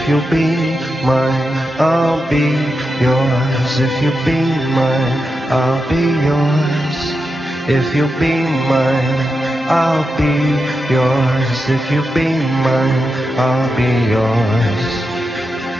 If you'll be mine, I'll be yours. If you'll be mine, I'll be yours. If you'll be mine, I'll be yours. If you'll be mine, I'll be yours.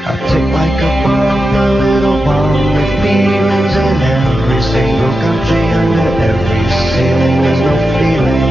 I tick like a bomb, a little bomb with feelings in every single country under every ceiling. There's no feeling.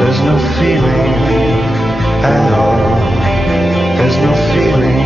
There's no feeling at all. There's no feeling.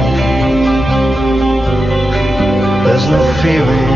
There's no feeling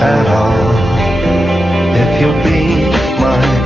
at all. If you'll be mine,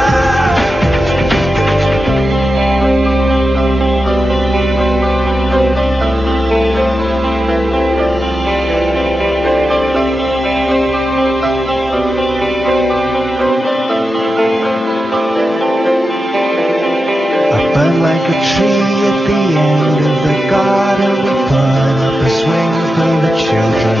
like a tree at the end of the garden. We put up a swing for the children.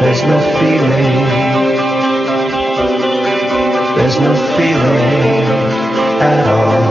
There's no feeling. There's no feeling at all.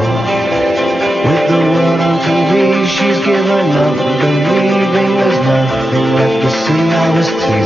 With the world on TV, she's given up believing there's nothing left to see. I was teasing.